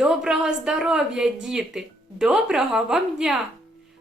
Доброго здоров'я, діти, доброго вам дня!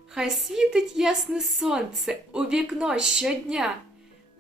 Хай світить ясне сонце у вікно щодня,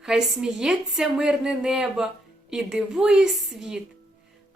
хай сміється мирне небо і дивує світ,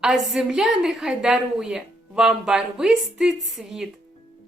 а земля нехай дарує вам барвистий цвіт.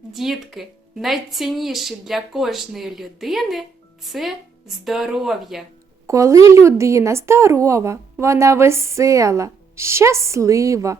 Дітки, найцінніше для кожної людини це здоров'я. Коли людина здорова, вона весела, щаслива,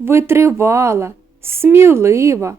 витривала, смілива,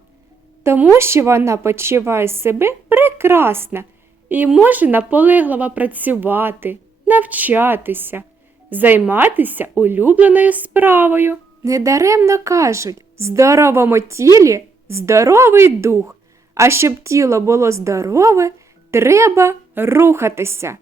тому що вона почуває себе прекрасно і може наполегливо працювати, навчатися, займатися улюбленою справою. Недаремно кажуть, в здоровому тілі здоровий дух, а щоб тіло було здорове, треба рухатися.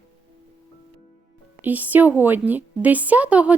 І сьогодні, 10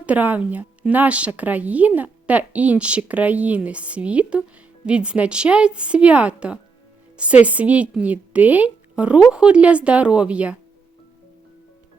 травня, наша країна та інші країни світу відзначають свято Всесвітній день руху для здоров'я.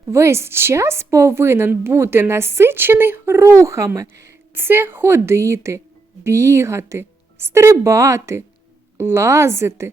Весь час повинен бути насичений рухами. Це ходити, бігати, стрибати, лазити,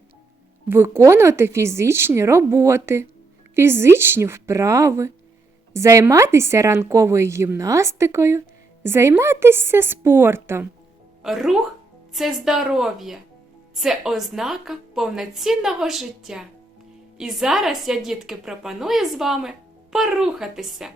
виконувати фізичні роботи, фізичні вправи, займатися ранковою гімнастикою, займатися спортом. Рух це здоров'я, це ознака повноцінного життя. І зараз я, дітки, пропоную з вами порухатися.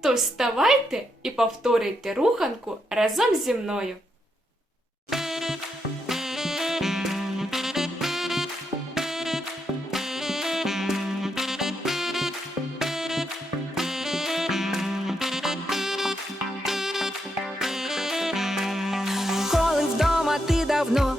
Тож вставайте і повторюйте руханку разом зі мною.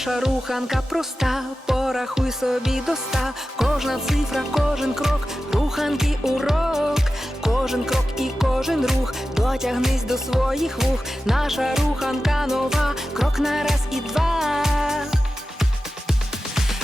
Наша руханка проста, порахуй собі до ста. Кожна цифра, кожен крок, руханки урок, кожен крок і кожен рух, дотягнись до своїх вух. Наша руханка нова, крок на раз і два.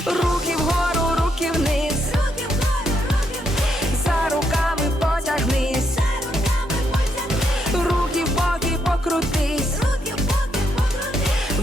Руки вгору, руки вниз, за руками потягнись, руки в боки покрутись,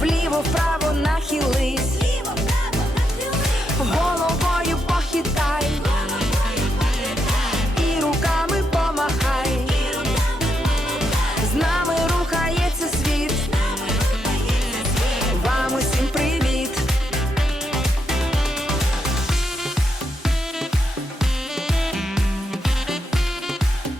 вліво вправо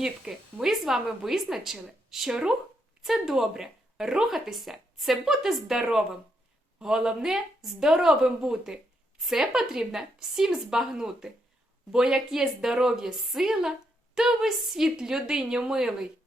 Дітки, ми з вами визначили, що рух це добре. Рухатися це бути здоровим. Головне здоровим бути. Це потрібно всім збагнути. Бо як є здоров'я сила, то весь світ людині милий.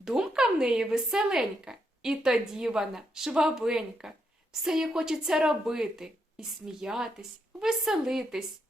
Думка в неї веселенька, І тоді вона швабенька, все їй хочеться робити і сміятись, веселитись.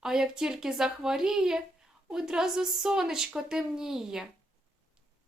А як тільки захворіє, одразу сонечко темніє.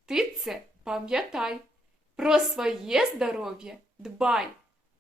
Ти це пам'ятай, про своє здоров'я дбай,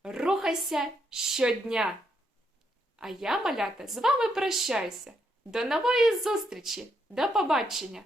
рухайся щодня. А я, малята, з вами прощаюся. До нової зустрічі, до побачення!